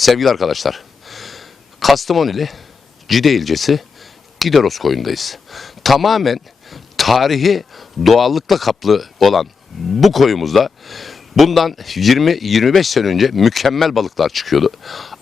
sevgili arkadaşlar. Kastamonili Cide ilçesi Gideros koyundayız. Tamamen tarihi doğallıkla kaplı olan bu koyumuzda bundan 20-25 sene önce mükemmel balıklar çıkıyordu.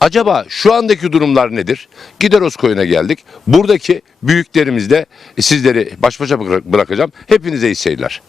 Acaba şu andaki durumlar nedir? Gideros koyuna geldik. Buradaki büyüklerimizle sizleri baş başa bıra- bırakacağım. Hepinize iyi seyirler.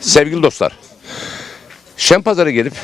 Sevgili dostlar. Şempazar'a gelip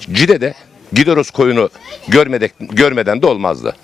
Cide'de Gideros koyunu görmeden, görmeden de olmazdı.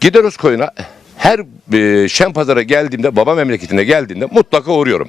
Gideros koyuna her e, Şempazar'a geldiğimde, baba memleketine geldiğimde mutlaka uğruyorum.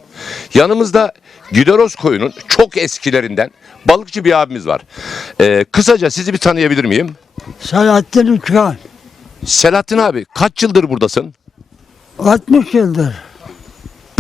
Yanımızda Gideros koyunun çok eskilerinden balıkçı bir abimiz var. E, kısaca sizi bir tanıyabilir miyim? Selahattin Uçkan. Selahattin abi kaç yıldır buradasın? 60 yıldır.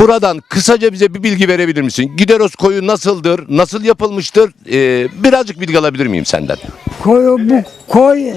Buradan kısaca bize bir bilgi verebilir misin? Gideros koyu nasıldır? Nasıl yapılmıştır? E, birazcık bilgi alabilir miyim senden? Koyu bu koy e,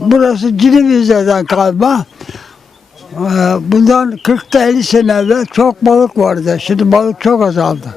burası Cinevizler'den kalma. Ee, Bundan 40 50 sene evvel çok balık vardı. Şimdi balık çok azaldı.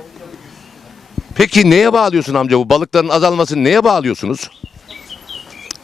Peki neye bağlıyorsun amca bu balıkların azalmasını neye bağlıyorsunuz?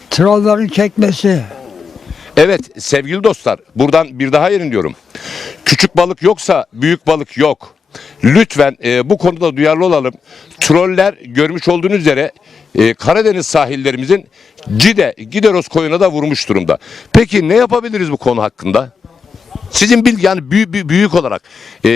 Trollerin çekmesi. Evet sevgili dostlar buradan bir daha yerin diyorum. Küçük balık yoksa büyük balık yok. Lütfen e, bu konuda duyarlı olalım. Troller görmüş olduğunuz üzere e, Karadeniz sahillerimizin Cide, Gideros koyuna da vurmuş durumda. Peki ne yapabiliriz bu konu hakkında? Sizin bilgi yani büyük, büyük olarak e,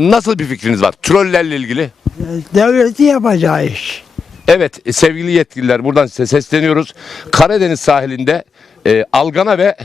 nasıl bir fikriniz var trollerle ilgili? Devletin yapacağı iş. Evet sevgili yetkililer buradan size sesleniyoruz. Karadeniz sahilinde e, algana ve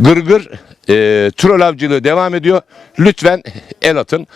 gırgır e, trol avcılığı devam ediyor. Lütfen el atın.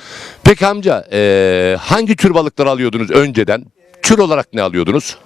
Peki amca e, hangi tür balıklar alıyordunuz önceden? Tür olarak ne alıyordunuz?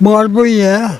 Barbunya,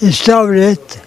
istavrit,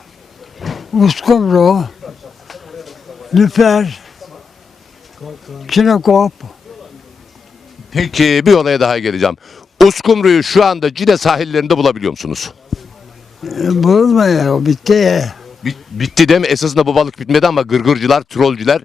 uskumru, lüfer, çinekop. Peki bir olaya daha geleceğim. Uskumru'yu şu anda Cide sahillerinde bulabiliyor musunuz? E, Bulunmuyor o bitti. Bit- Bitti değil mi? Esasında bu balık bitmedi ama gırgırcılar, trollcüler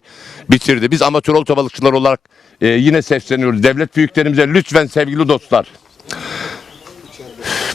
bitirdi. Biz amatör olta balıkçılar olarak e, yine sesleniyoruz. Devlet büyüklerimize lütfen sevgili dostlar.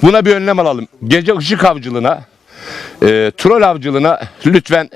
Buna bir önlem alalım. Gece ışık avcılığına, e, troll avcılığına lütfen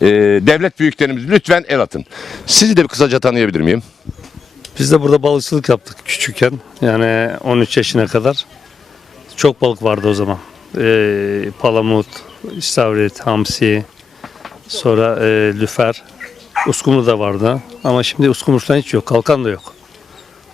e, devlet büyüklerimiz lütfen el atın. Sizi de bir kısaca tanıyabilir miyim? Biz de burada balıkçılık yaptık küçükken. Yani 13 yaşına kadar. Çok balık vardı o zaman. Ee, palamut, istavrit, hamsi, sonra e, lüfer, uskumru da vardı. Ama şimdi uskumrudan hiç yok, kalkan da yok.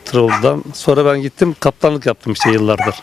Troll'dan. Sonra ben gittim kaptanlık yaptım işte yıllardır.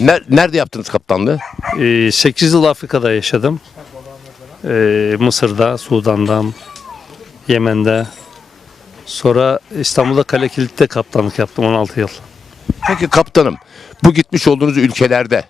Ner- Nerede yaptınız kaptanlığı? Ee, 8 yıl Afrika'da yaşadım. Ee, Mısır'da, Sudan'da, Yemen'de. Sonra İstanbul'da Kale Kilit'te kaptanlık yaptım 16 yıl. Peki kaptanım bu gitmiş olduğunuz ülkelerde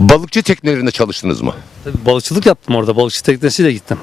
balıkçı teknelerinde çalıştınız mı? Tabii balıkçılık yaptım orada. Balıkçı teknesiyle gittim.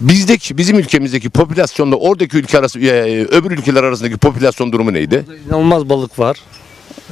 Bizdeki bizim ülkemizdeki popülasyonla oradaki ülke arası e, öbür ülkeler arasındaki popülasyon durumu neydi? İnanılmaz balık var.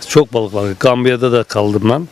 Çok balık var. Gambiya'da da kaldım ben.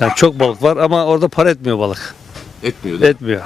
Yani çok balık var ama orada para etmiyor balık. Etmiyor. Etmiyor.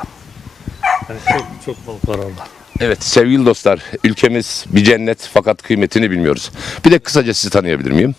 Yani çok çok balık var orada. Evet sevgili dostlar ülkemiz bir cennet fakat kıymetini bilmiyoruz. Bir de kısaca sizi tanıyabilir miyim?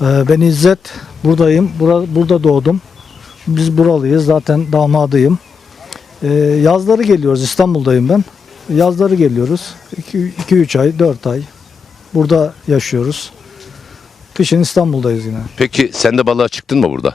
Ee, Ben İzzet, buradayım. Bura, burada doğdum. Biz buralıyız, zaten damadıyım. Ee, yazları geliyoruz, İstanbul'dayım ben. Yazları geliyoruz. 2-3 ay, 4 ay. Burada yaşıyoruz. Kışın İstanbul'dayız yine. Peki sen de balığa çıktın mı burada?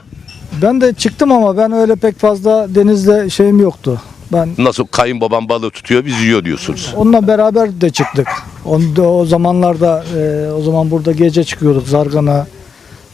Ben de çıktım ama ben öyle pek fazla denizde şeyim yoktu. Ben Nasıl kayınbabam balığı tutuyor biz yiyor diyorsunuz. onunla beraber de çıktık. Onda, o zamanlarda e, o zaman burada gece çıkıyorduk. Zargana,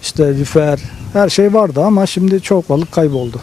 işte lüfer, her şey vardı ama şimdi çok balık kayboldu.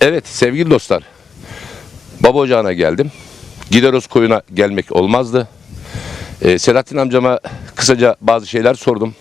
Evet sevgili dostlar. Baba ocağına geldim. Gideros koyuna gelmek olmazdı. Ee, Selahattin amcama kısaca bazı şeyler sordum.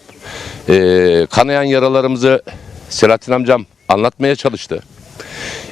Ee, kanayan yaralarımızı Selahattin amcam anlatmaya çalıştı.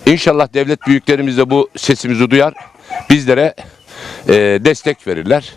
İnşallah devlet büyüklerimiz de bu sesimizi duyar. Bizlere e, destek verirler.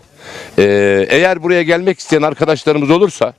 Ee, eğer buraya gelmek isteyen arkadaşlarımız olursa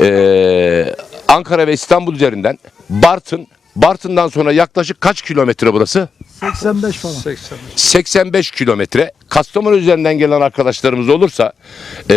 e, Ankara ve İstanbul üzerinden Bartın, Bartın'dan sonra yaklaşık kaç kilometre burası? 85 falan. 85 kilometre. Kastamonu üzerinden gelen arkadaşlarımız olursa e,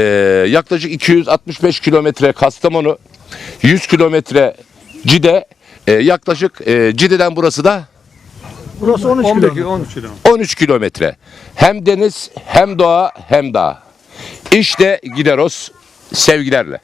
yaklaşık 265 kilometre Kastamonu, 100 kilometre Cide, e, yaklaşık e, Cide'den burası da Burası 13 kilometre. 13 kilo. 13 kilometre. Hem deniz hem doğa hem dağ. İşte Gideros sevgilerle.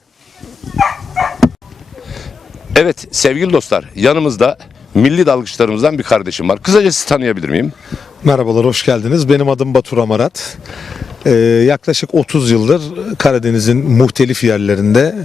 Evet sevgili dostlar yanımızda milli dalgıçlarımızdan bir kardeşim var. Kısaca sizi tanıyabilir miyim? Merhabalar, hoş geldiniz. Benim adım Batur Amarat. Ee, yaklaşık 30 yıldır Karadeniz'in muhtelif yerlerinde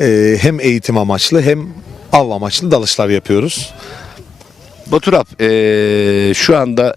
e, hem eğitim amaçlı hem av amaçlı dalışlar yapıyoruz. Baturap eee, şu anda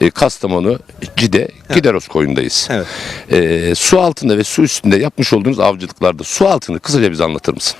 e, Kastamonu Cide Gideros koyundayız. Evet. Eee, su altında ve su üstünde yapmış olduğunuz avcılıklarda su altını kısaca bize anlatır mısın?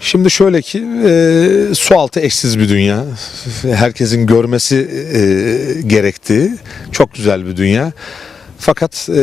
Şimdi şöyle ki e, su altı eşsiz bir dünya. Herkesin görmesi e, gerektiği çok güzel bir dünya. Fakat e,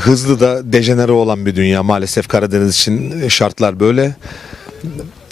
hızlı da dejenere olan bir dünya. Maalesef Karadeniz için şartlar böyle.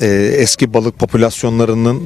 E, eski balık popülasyonlarının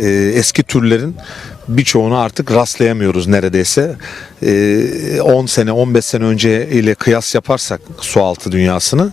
e, eski türlerin birçoğunu artık rastlayamıyoruz neredeyse. E, 10 sene 15 sene önce ile kıyas yaparsak su altı dünyasını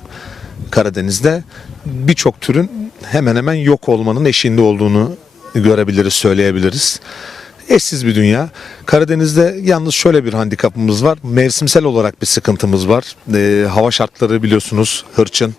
Karadeniz'de birçok türün hemen hemen yok olmanın eşiğinde olduğunu görebiliriz, söyleyebiliriz. Eşsiz bir dünya. Karadeniz'de yalnız şöyle bir handikapımız var. Mevsimsel olarak bir sıkıntımız var. Ee, hava şartları biliyorsunuz hırçın.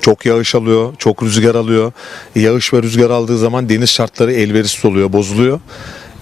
Çok yağış alıyor, çok rüzgar alıyor. Yağış ve rüzgar aldığı zaman deniz şartları elverişsiz oluyor, bozuluyor.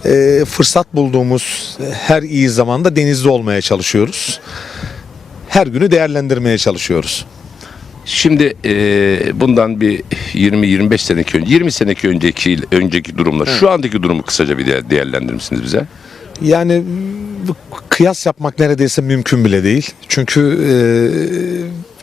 Ee, fırsat bulduğumuz her iyi zamanda denizde olmaya çalışıyoruz. Her günü değerlendirmeye çalışıyoruz. Şimdi eee, bundan bir 20-25 seneki önce 20 seneki önceki önceki durumla şu andaki durumu kısaca bir değer- değerlendirir misiniz bize? Yani kıyas yapmak neredeyse mümkün bile değil. Çünkü e,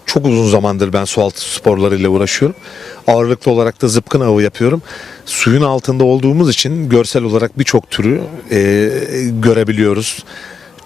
çok uzun zamandır ben sualtı sporlarıyla uğraşıyorum. Ağırlıklı olarak da zıpkın avı yapıyorum. Suyun altında olduğumuz için görsel olarak birçok türü e, görebiliyoruz.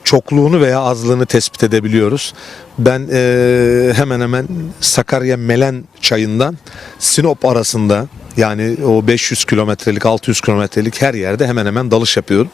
Çokluğunu veya azlığını tespit edebiliyoruz. Ben e, hemen hemen Sakarya Melen çayından Sinop arasında yani o 500 kilometrelik 600 kilometrelik her yerde hemen hemen dalış yapıyorum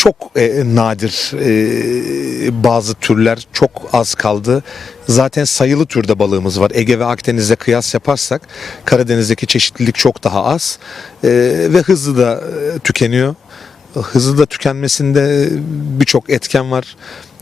çok e, nadir e, bazı türler çok az kaldı. Zaten sayılı türde balığımız var. Ege ve Akdeniz'e kıyas yaparsak Karadeniz'deki çeşitlilik çok daha az E, ve hızlı da e, tükeniyor. Hızlı da tükenmesinde birçok etken var.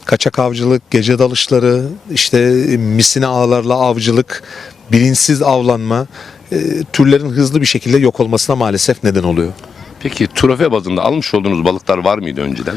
Kaçak avcılık, gece dalışları, işte misine ağlarla avcılık, bilinçsiz avlanma e, türlerin hızlı bir şekilde yok olmasına maalesef neden oluyor. Peki trofe bazında almış olduğunuz balıklar var mıydı önceden?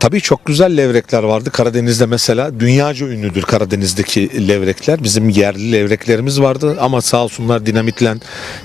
Tabii çok güzel levrekler vardı. Karadeniz'de mesela dünyaca ünlüdür Karadeniz'deki levrekler. Bizim yerli levreklerimiz vardı ama sağ olsunlar dinamitle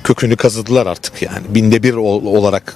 kökünü kazıdılar artık yani. Binde bir ol- olarak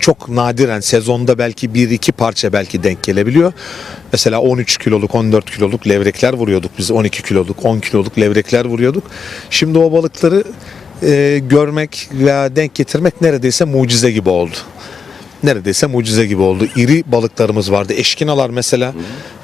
çok nadiren sezonda belki bir iki parça belki denk gelebiliyor. Mesela 13 kiloluk 14 kiloluk levrekler vuruyorduk biz 12 kiloluk 10 kiloluk levrekler vuruyorduk. Şimdi o balıkları e, görmek veya denk getirmek neredeyse mucize gibi oldu neredeyse mucize gibi oldu. İri balıklarımız vardı. Eşkinalar mesela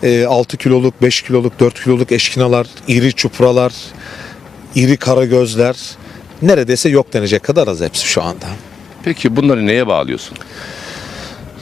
e, 6 kiloluk, 5 kiloluk, 4 kiloluk eşkinalar, iri çupralar, iri karagözler neredeyse yok denecek kadar az hepsi şu anda. Peki bunları neye bağlıyorsun?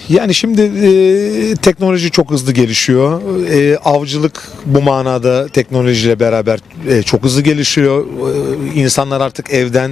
Yani şimdi e, teknoloji çok hızlı gelişiyor. E, avcılık bu manada teknolojiyle beraber e, çok hızlı gelişiyor. E, insanlar artık evden,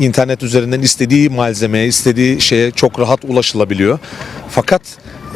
internet üzerinden istediği malzemeye, istediği şeye çok rahat ulaşılabiliyor. Fakat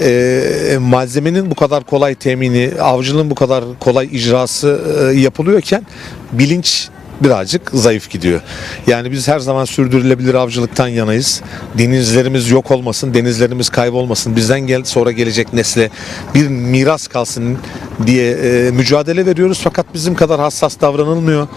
e, malzemenin bu kadar kolay temini, avcılığın bu kadar kolay icrası e, yapılıyorken bilinç birazcık zayıf gidiyor. Yani biz her zaman sürdürülebilir avcılıktan yanayız. Denizlerimiz yok olmasın, denizlerimiz kaybolmasın. Bizden gel sonra gelecek nesle bir miras kalsın diye e, mücadele veriyoruz. Fakat bizim kadar hassas davranılmıyor.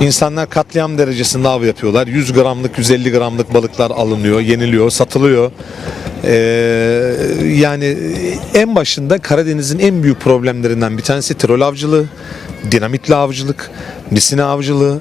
İnsanlar katliam derecesinde av yapıyorlar. 100 gramlık, 150 gramlık balıklar alınıyor, yeniliyor, satılıyor. Ee, yani en başında Karadeniz'in en büyük problemlerinden bir tanesi trol avcılığı, dinamitli avcılık, misine avcılığı,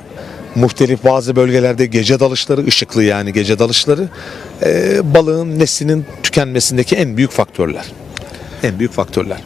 muhtelif bazı bölgelerde gece dalışları, ışıklı yani gece dalışları ee, balığın neslinin tükenmesindeki en büyük faktörler. En büyük faktörler.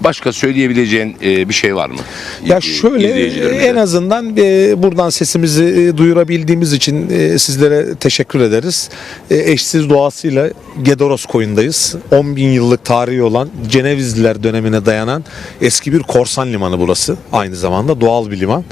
Başka söyleyebileceğin e, bir şey var mı? Ya şöyle izleyicilerimize. en azından e, buradan sesimizi e, duyurabildiğimiz için e, sizlere teşekkür ederiz. E, eşsiz doğasıyla Gedoros koyundayız. 10 bin yıllık tarihi olan Cenevizliler dönemine dayanan eski bir korsan limanı burası. Aynı zamanda doğal bir liman.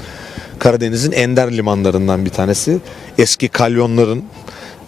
Karadeniz'in ender limanlarından bir tanesi. Eski kalyonların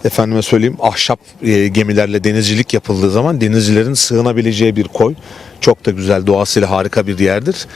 efendime söyleyeyim ahşap e, gemilerle denizcilik yapıldığı zaman denizcilerin sığınabileceği bir koy. Çok da güzel doğasıyla harika bir yerdir.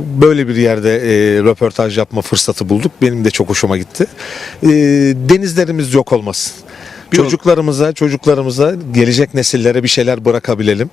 Böyle bir yerde e, röportaj yapma fırsatı bulduk. Benim de çok hoşuma gitti. E, denizlerimiz yok olmasın. Çocuklarımıza, çocuklarımıza, gelecek nesillere bir şeyler bırakabilelim.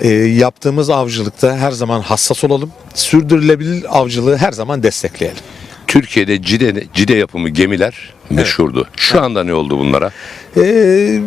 E, yaptığımız avcılıkta her zaman hassas olalım. Sürdürülebilir avcılığı her zaman destekleyelim. Türkiye'de cide, cide yapımı gemiler meşhurdu. Şu anda ne oldu bunlara? Ee,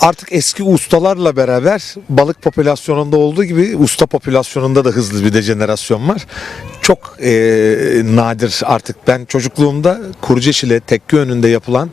artık eski ustalarla beraber balık popülasyonunda olduğu gibi usta popülasyonunda da hızlı bir dejenerasyon var. Çok ee, nadir artık ben çocukluğumda Kurceş ile tekke önünde yapılan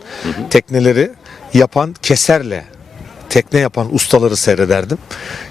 tekneleri yapan keserle tekne yapan ustaları seyrederdim.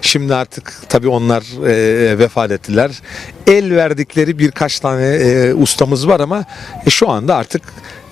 Şimdi artık tabii onlar e, vefat ettiler. El verdikleri birkaç tane e, ustamız var ama e, şu anda artık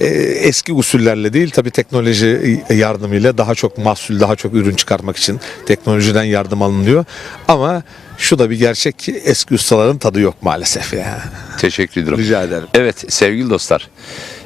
e, eski usullerle değil tabii teknoloji yardımıyla daha çok mahsul, daha çok ürün çıkarmak için teknolojiden yardım alınıyor. Ama şu da bir gerçek ki eski ustaların tadı yok maalesef ya. Teşekkür ederim. Rica ederim. Evet sevgili dostlar.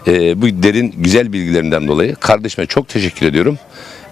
e, bu derin güzel bilgilerinden dolayı kardeşime çok teşekkür ediyorum.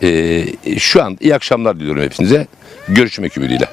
E, şu an iyi akşamlar diliyorum hepinize. Görüşmek ümidiyle.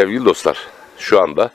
Sevgili dostlar, şu anda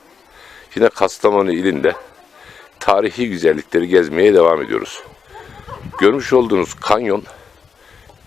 yine Kastamonu ilinde tarihi güzellikleri gezmeye devam ediyoruz. Görmüş olduğunuz kanyon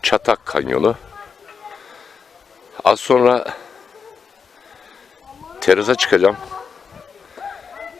Çatak Kanyonu. Az sonra terasa çıkacağım.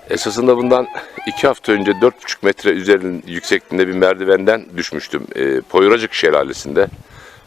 Esasında bundan iki hafta önce 4,5 metre üzerinin yüksekliğinde bir merdivenden düşmüştüm. E, Poyracık Şelalesi'nde.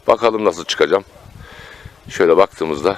Bakalım nasıl çıkacağım. Şöyle baktığımızda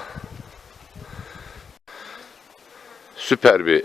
süper bir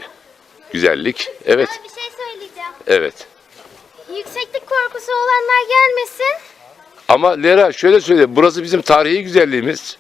güzellik. Evet, Ben bir şey söyleyeceğim. evet. Yükseklik korkusu olanlar gelmesin. Ama Lera şöyle söyle, burası bizim tarihi güzelliğimiz.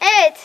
Evet.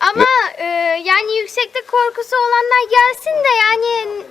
Ama e, yani yükseklik korkusu olanlar gelsin de yani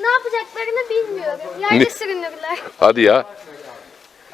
ne yapacaklarını bilmiyorum. Yerde Ne? sürünürler. Hadi ya.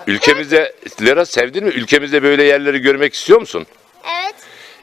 Ülkemizde, Lera sevdin mi? Ülkemizde böyle yerleri görmek istiyor musun? Evet.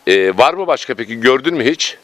Ee, var mı başka peki? Gördün mü hiç?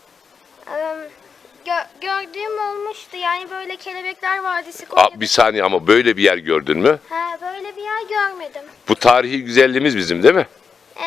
Olmuştu. Yani böyle kelebekler vadisi Aa, Konya'da. bir saniye ama böyle bir yer gördün mü? Ha, böyle bir yer görmedim. Bu tarihi güzelliğimiz bizim değil mi?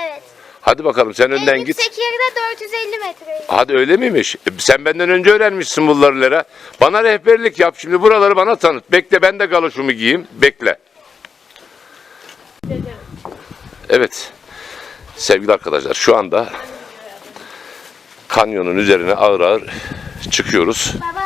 Evet. Hadi bakalım sen En önden git. yüksek yeri de 450 metre. Hadi öyle miymiş? E, Sen benden önce öğrenmişsin bunları Lera. Bana rehberlik yap şimdi buraları bana tanıt. Bekle ben de galoşumu giyeyim. Bekle. Evet. Sevgili arkadaşlar şu anda kanyonun üzerine ağır ağır çıkıyoruz. Baba.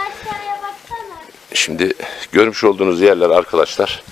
Şimdi görmüş olduğunuz yerler arkadaşlar.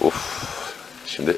Of. Şimdi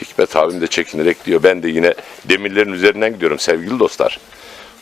Hikmet abim de çekinerek diyor. Ben de yine demirlerin üzerinden gidiyorum sevgili dostlar.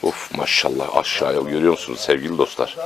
Of maşallah aşağıya görüyor musunuz sevgili dostlar?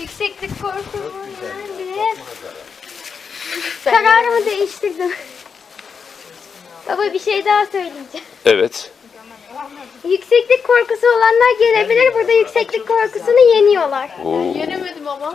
Yükseklik korkumu bile. Kararımı değiştirdim. Baba bir şey daha söyleyeceğim. Evet. Yükseklik korkusu olanlar gelebilir. Burada yükseklik korkusunu yeniyorlar. Oo, Yenemedim ama.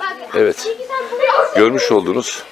Bak, evet. çünkü sen buraya Görmüş olduğunuz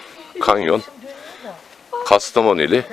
kanyon Kastamonili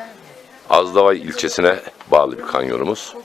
Azdavay ilçesine bağlı bir kanyonumuz.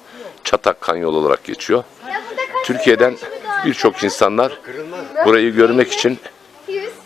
Çatak Kanyon olarak geçiyor. Türkiye'den birçok insanlar burayı görmek için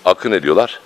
akın ediyorlar.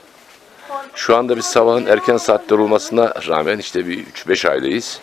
Şu anda biz sabahın erken saatler olmasına rağmen işte bir 3-5 aileyiz.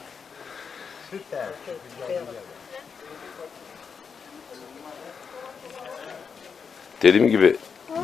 Dediğim gibi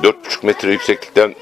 4,5 metre yükseklikten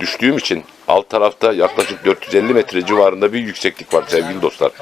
düştüğüm için alt tarafta yaklaşık 450 metre civarında bir yükseklik var sevgili dostlar.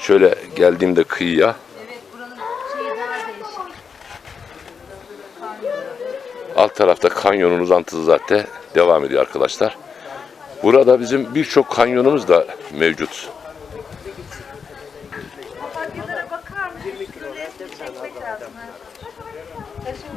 Şöyle geldiğimde kıyıya Alt tarafta kanyonun uzantısı zaten devam ediyor arkadaşlar. Burada bizim birçok kanyonumuz da mevcut.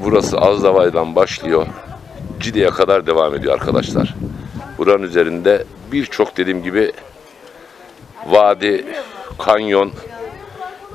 Burası Azdavay'dan başlıyor. Cide'ye kadar devam ediyor arkadaşlar. Buranın üzerinde birçok dediğim gibi vadi, kanyon,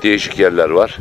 değişik yerler var.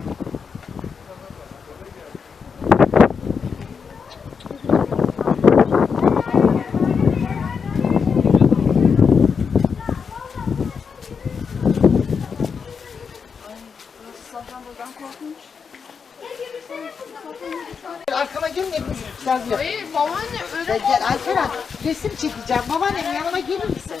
Sen diyor. Hayır babaanne öyle gel Alperen resim çekeceğim. Babaannem yanıma gelir misin?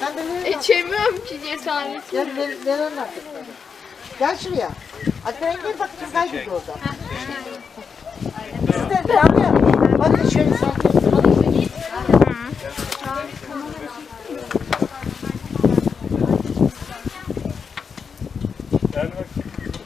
Sen de verin. Geçemiyorum ki cesaret. Gel ver, verin arkasına. Gel şuraya. Alperen gel bak kızlar gibi orada. Siz de beraber. Bakın şöyle sen.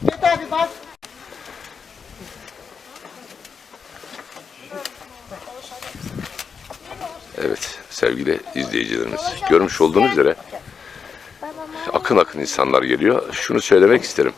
Git abi bak. Evet sevgili izleyicilerimiz görmüş olduğunuz üzere akın akın insanlar geliyor. Şunu söylemek isterim.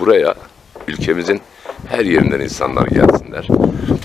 Buraya ülkemizin her yerinden insanlar gelsinler.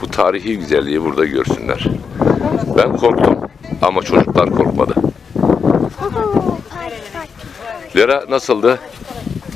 Bu tarihi güzelliği burada görsünler. Ben korktum ama çocuklar korkmadı. Lera nasıldı?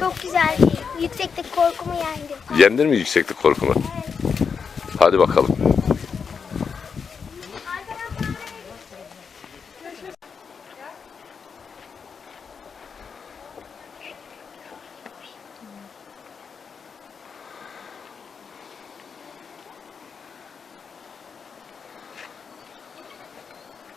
Çok güzel. Yükseklik korkumu yendim. Yendin mi yükseklik korkunu? Hadi bakalım.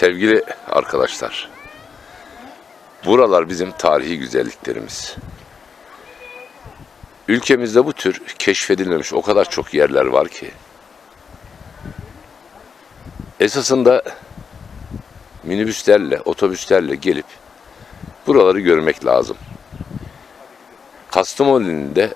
Sevgili arkadaşlar, buralar bizim tarihi güzelliklerimiz. Ülkemizde bu tür keşfedilmemiş o kadar çok yerler var ki. Esasında minibüslerle, otobüslerle gelip buraları görmek lazım. Kastamonu'nun da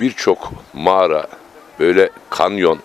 birçok mağara, böyle kanyon,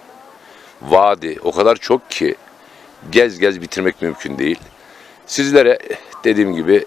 vadi o kadar çok ki gez gez bitirmek mümkün değil. Sizlere dediğim gibi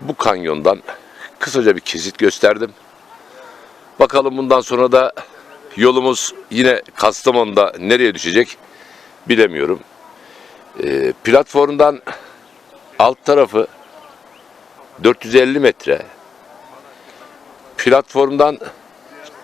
bu kanyondan kısaca bir kesit gösterdim. Bakalım bundan sonra da yolumuz yine Kastamonu'da nereye düşecek bilemiyorum. Ee, platformdan alt tarafı 450 metre. platformdan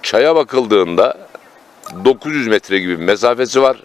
çaya bakıldığında 900 metre gibi mesafesi var.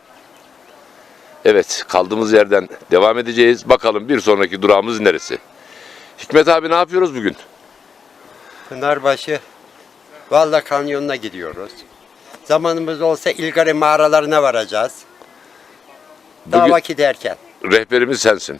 Evet kaldığımız yerden devam edeceğiz. Bakalım bir sonraki durağımız neresi? Hikmet abi ne yapıyoruz bugün? Pınarbaşı Valla Kanyonu'na gidiyoruz. Zamanımız olsa İlgari mağaralarına varacağız. Daha Bugün- vakit erken. Rehberimiz sensin.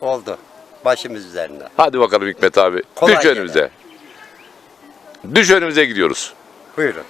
Oldu. Başımız üzerinde. Hadi bakalım Hikmet abi. Kolay Düş gelsin. önümüze. Düş önümüze gidiyoruz. Buyurun.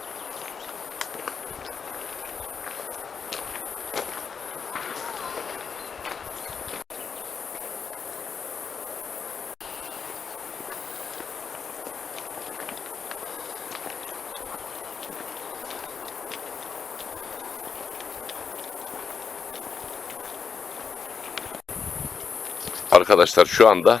Arkadaşlar şu anda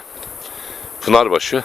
Pınarbaşı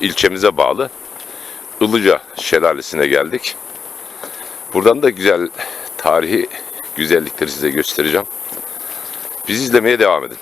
ilçemize bağlı Ilıca Şelalesi'ne geldik. Buradan da güzel tarihi güzellikleri size göstereceğim. Bizi izlemeye devam edin.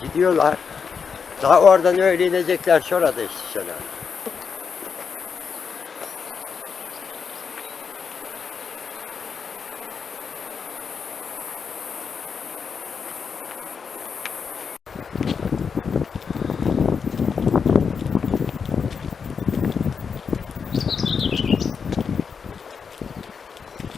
Gidiyorlar. Daha oradan öyle inecekler şurada işte şöyle.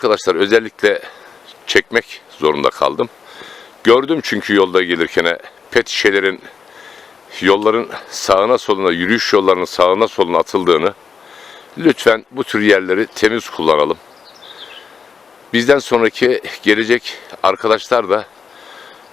Arkadaşlar özellikle çekmek zorunda kaldım. Gördüm çünkü yolda gelirken pet şişelerin yolların sağına soluna, yürüyüş yollarının sağına soluna atıldığını. Lütfen bu tür yerleri temiz kullanalım. Bizden sonraki gelecek arkadaşlar da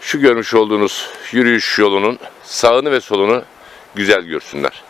şu görmüş olduğunuz yürüyüş yolunun sağını ve solunu güzel görsünler.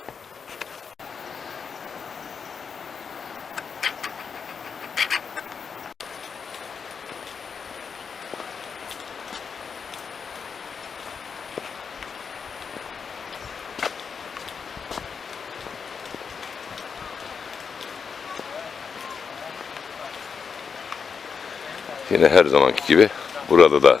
Yine her zamanki gibi burada da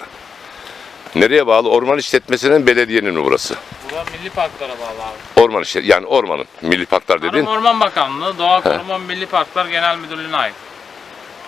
nereye bağlı? Orman işletmesinin belediyenin mi burası? Bura milli parklara bağlı abi. Orman işlet yani ormanın milli parklar dediğin. Tarım Orman Bakanlığı, Doğa Koruma Milli Parklar Genel Müdürlüğü'ne ait.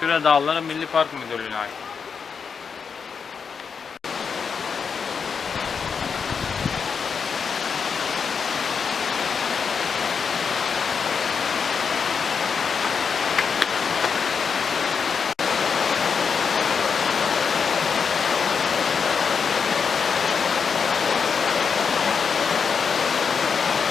Küre Dağları Milli Park Müdürlüğü'ne ait.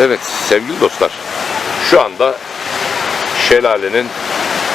Evet sevgili dostlar. Şu anda şelalenin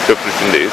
köprüsündeyiz.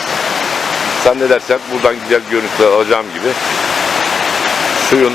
Zannedersem buradan güzel görüntüler alacağım gibi suyun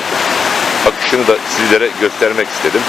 akışını da sizlere göstermek istedim.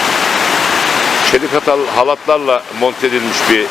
Çelik hatal halatlarla monte edilmiş bir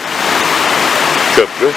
köprü.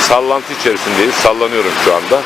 Sallantı içerisindeyiz. Sallanıyorum şu anda.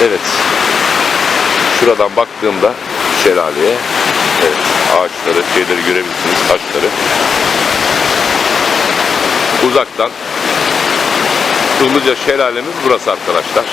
Evet. Şuradan baktığımda şelaleye evet, ağaçları, şeyleri görebilirsiniz, taşları. Uzaktan Ilıca şelalemiz burası arkadaşlar.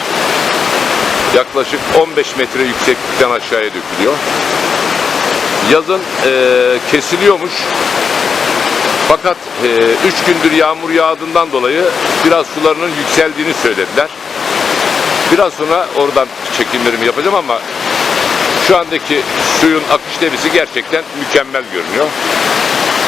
Yaklaşık 15 metre yükseklikten aşağıya dökülüyor. Yazın eee, kesiliyormuş. Fakat 3 gündür yağmur yağdığından dolayı biraz sularının yükseldiğini söylediler. Biraz sonra oradan çekimlerimi yapacağım ama şu andaki suyun akış debisi gerçekten mükemmel görünüyor.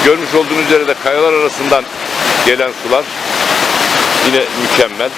Görmüş olduğunuz üzere de kayalar arasından gelen sular yine mükemmel.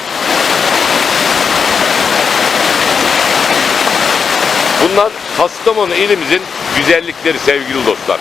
Bunlar Kastamonu ilimizin güzellikleri sevgili dostlar.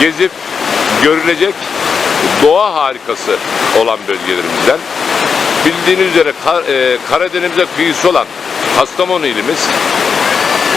Gezip görülecek doğa harikası olan bölgelerimizden. Bildiğiniz üzere e, Karadeniz'e kıyısı olan Kastamonu ilimiz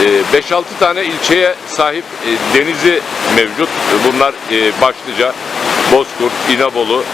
5-6 tane ilçeye sahip e, denizi mevcut. Bunlar e, başlıca Bozkurt, İnebolu,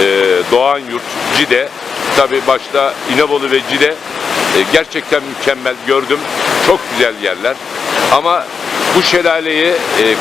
e, Doğanyurt, Cide. Tabi başta İnebolu ve Cide gerçekten mükemmel gördüm. Çok güzel yerler. Ama bu şelaleyi,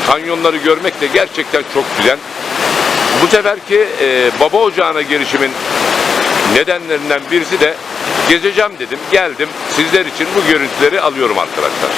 kanyonları görmek de gerçekten çok güzel. Bu seferki baba ocağına girişimin nedenlerinden birisi de gezeceğim dedim. Geldim. Sizler için bu görüntüleri alıyorum arkadaşlar.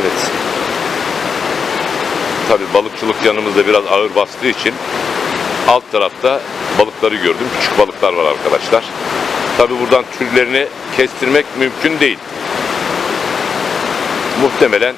Evet. Tabii balıkçılık yanımızda biraz ağır bastığı için alt tarafta balıkları gördüm. Küçük balıklar var arkadaşlar. Tabii buradan türlerini kestirmek mümkün değil. Muhtemelen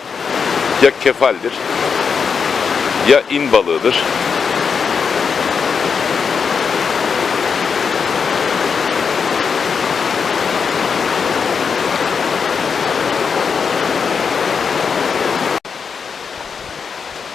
ya kefaldir ya in balığıdır.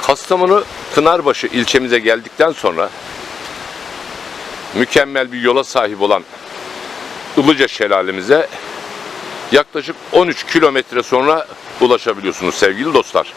Kastamonu Pınarbaşı ilçemize geldikten sonra mükemmel bir yola sahip olan Ilıca Şelalemize yaklaşık 13 kilometre sonra ulaşabiliyorsunuz sevgili dostlar.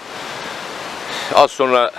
Az sonra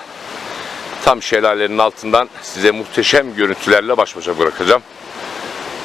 tam şelalenin altından size muhteşem görüntülerle baş başa bırakacağım.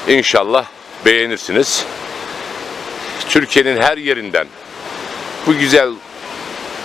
İnşallah beğenirsiniz. Türkiye'nin her yerinden bu güzel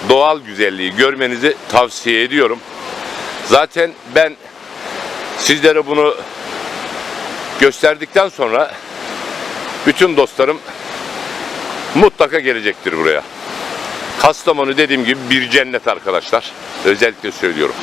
doğal güzelliği görmenizi tavsiye ediyorum. Zaten ben sizlere bunu gösterdikten sonra bütün dostlarım mutlaka gelecektir buraya. Kastamonu dediğim gibi bir cennet arkadaşlar. Özellikle söylüyorum.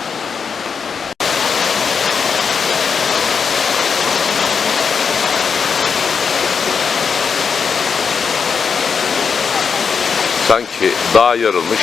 Sanki dağ yarılmış.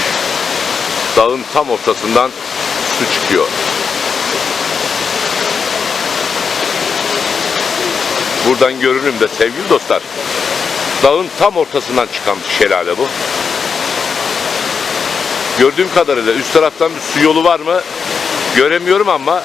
Dağın tam ortasından su çıkıyor. Buradan görünüm de sevgili dostlar. Dağın tam ortasından çıkan bir şelale bu. Gördüğüm kadarıyla üst taraftan bir su yolu var mı? Göremiyorum ama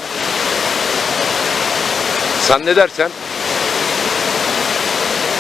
zannedersem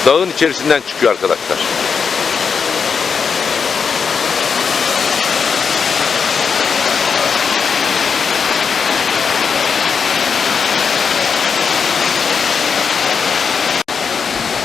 dağın içerisinden çıkıyor arkadaşlar.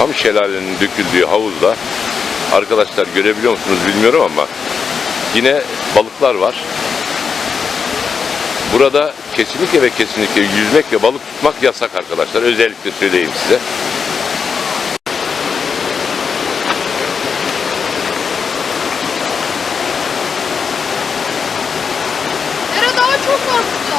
Tam şelalenin döküldüğü havuzda arkadaşlar görebiliyor musunuz bilmiyorum ama yine balıklar var. Burada kesinlikle ve kesinlikle yüzmek ve balık tutmak yasak arkadaşlar. Özellikle söyleyeyim size.